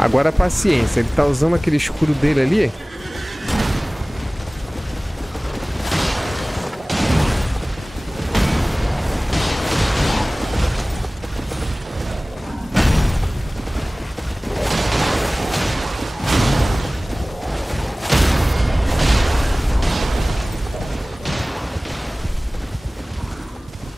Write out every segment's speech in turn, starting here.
Agora paciência, ele tá usando aquele escudo dele ali.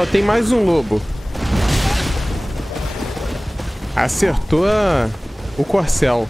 Só tem mais um lobo. Acertou a... o corcel.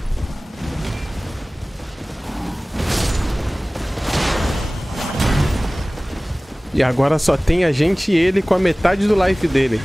E agora só tem a gente e ele com a metade do life dele.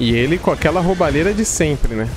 E ele com aquela roubalheira de sempre, né?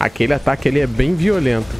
Aquele ataque ele é bem violento.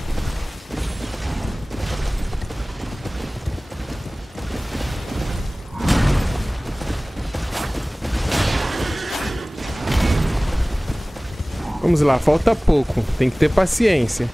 Vamos lá, falta pouco. Tem que ter paciência.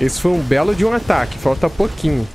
Esse foi um belo de um ataque, falta pouquinho.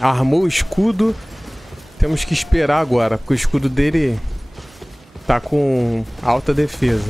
Armou o escudo. Temos que esperar agora, porque o escudo dele tá com alta defesa.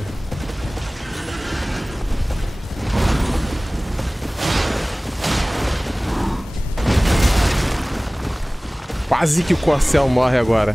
Quase que o Corcel morre agora.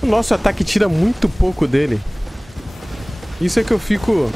O nosso ataque tira muito pouco dele. Isso é que eu fico...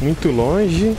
Muito longe.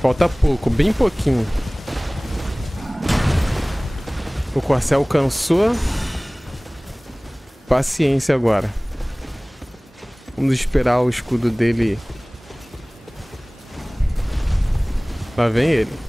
Falta pouco, bem pouquinho. O Corcel cansou. Paciência agora. Vamos esperar o escudo dele. Lá vem ele.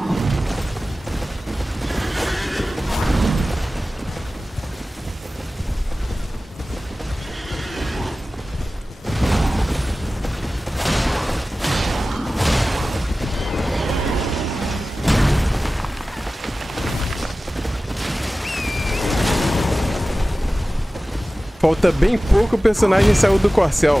Falta bem pouco, o personagem saiu do corcel.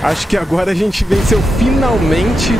Acho que agora a gente venceu finalmente.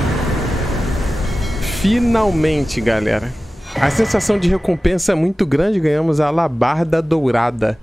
Finalmente, galera. A sensação de recompensa é muito grande. Ganhamos a alabarda dourada.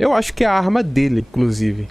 Eu acho que é a arma dele, inclusive.